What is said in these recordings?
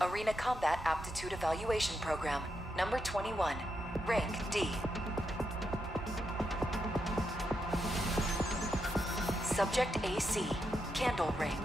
Arena Combat Aptitude Evaluation Program, number 21, rank D. Subject AC, Candle Ring.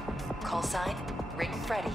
Call sign, Ring Freddie.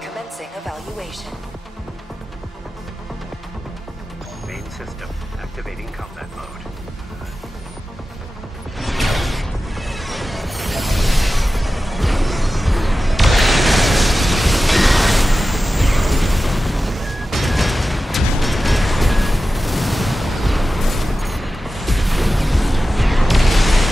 Commencing evaluation. Main system activating combat mode.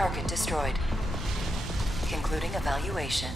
Target destroyed. Concluding evaluation.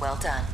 Well done.